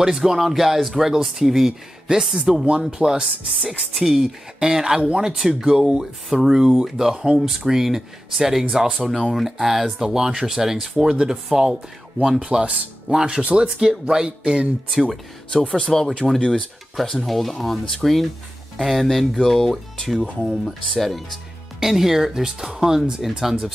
What is going on guys? Greggles TV. This is the OnePlus 6T and I wanted to go through the home screen settings, also known as the launcher settings for the default OnePlus launcher. So let's get right into it. So first of all, what you want to do is press and hold on the screen and then go to home settings. In here, there's tons and tons of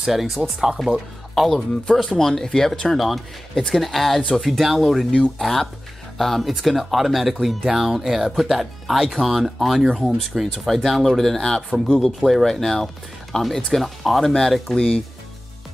settings. So let's talk about all of them. First one, if you have it turned on, it's gonna add, so if you download a new app, um, it's going to automatically down uh, put that icon on your home screen. So if I downloaded an app from Google Play right now, um, it's going to automatically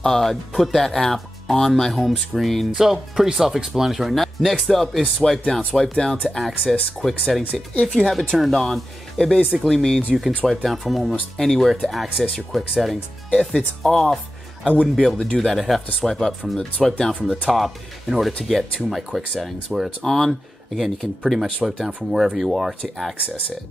uh, put that app on my home screen. So pretty self-explanatory. Next up is swipe down. Swipe down to access quick settings. If you have it turned on, it basically means you can swipe down from almost anywhere to access your quick settings. If it's off, I wouldn't be able to do that. I'd have to swipe up from the swipe down from the top in order to get to my quick settings. Where it's on, again, you can pretty much swipe down from wherever you are to access it.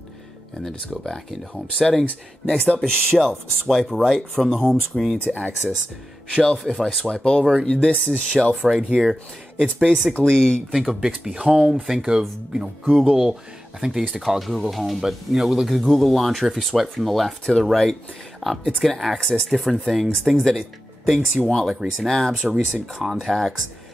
And then just go back into home settings. Next up is shelf. Swipe right from the home screen to access shelf. If I swipe over, this is shelf right here. It's basically, think of Bixby Home, think of, you know, Google. I think they used to call it Google Home, but, you know, look at Google Launcher. If you swipe from the left to the right, um, it's going to access different things, things that it thinks you want, like recent apps or recent contacts,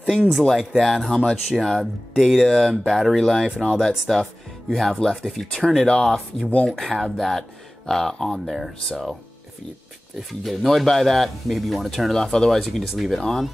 things like that, how much uh, data and battery life and all that stuff you have left. If you turn it off, you won't have that uh, on there. So if you if you get annoyed by that, maybe you want to turn it off. Otherwise, you can just leave it on.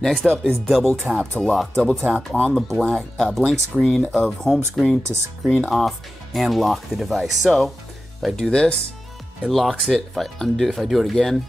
Next up is double tap to lock. Double tap on the black, uh, blank screen of home screen to screen off and lock the device. So if I do this, it locks it. If I undo, if I do it again,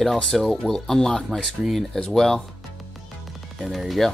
it also will unlock my screen as well. And there you go.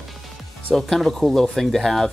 So kind of a cool little thing to have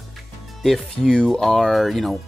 if you are, you know,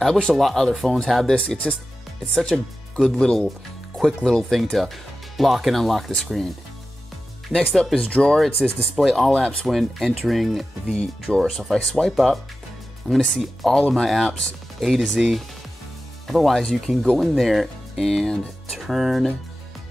I wish a lot other phones had this. It's just, it's such a good little, quick little thing to lock and unlock the screen. Next up is drawer. It says display all apps when entering the drawer. So if I swipe up, I'm gonna see all of my apps A to Z. Otherwise, you can go in there and turn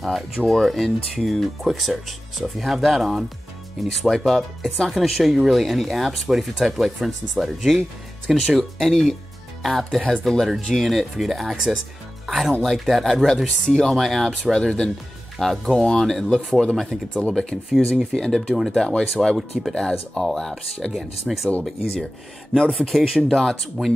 uh, drawer into quick search. So if you have that on and you swipe up, it's not gonna show you really any apps, but if you type like, for instance, letter G, it's gonna show you any app that has the letter G in it for you to access. I don't like that. I'd rather see all my apps rather than uh, go on and look for them. I think it's a little bit confusing if you end up doing it that way, so I would keep it as all apps. Again, just makes it a little bit easier. Notification dots when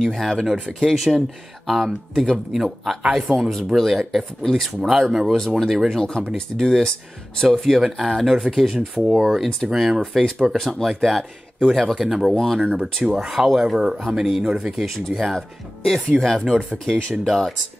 you have a notification. Um, think of, you know, iPhone was really, if, at least from what I remember, was one of the original companies to do this. So if you have a uh, notification for Instagram or Facebook or something like that, it would have like a number one or number two or however how many notifications you have. If you have notification dots,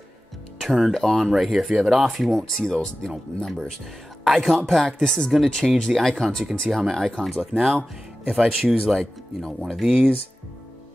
turned on right here. If you have it off, you won't see those, you know, numbers. Icon pack, this is going to change the icons. You can see how my icons look now. If I choose like, you know, one of these,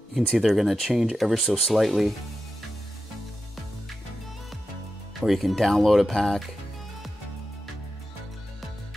you can see they're going to change ever so slightly. Or you can download a pack.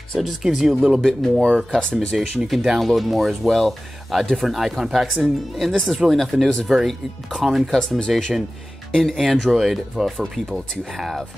So it just gives you a little bit more customization. You can download more as well, uh, different icon packs. And, and this is really nothing new. This is very common customization in Android for, for people to have.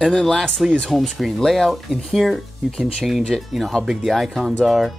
And then lastly is home screen layout. In here, you can change it, you know, how big the icons are.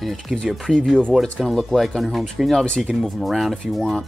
And it gives you a preview of what it's gonna look like on your home screen. Obviously, you can move them around if you want.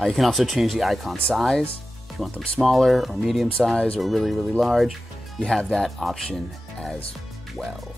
Uh, you can also change the icon size. If you want them smaller or medium size or really, really large, you have that option as well.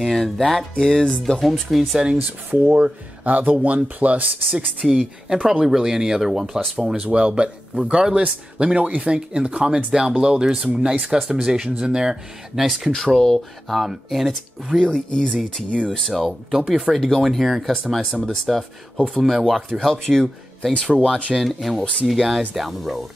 And that is the home screen settings for uh, the OnePlus 6T, and probably really any other OnePlus phone as well. But regardless, let me know what you think in the comments down below. There's some nice customizations in there, nice control, um, and it's really easy to use. So don't be afraid to go in here and customize some of the stuff. Hopefully my walkthrough helped you. Thanks for watching, and we'll see you guys down the road.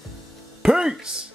Peace!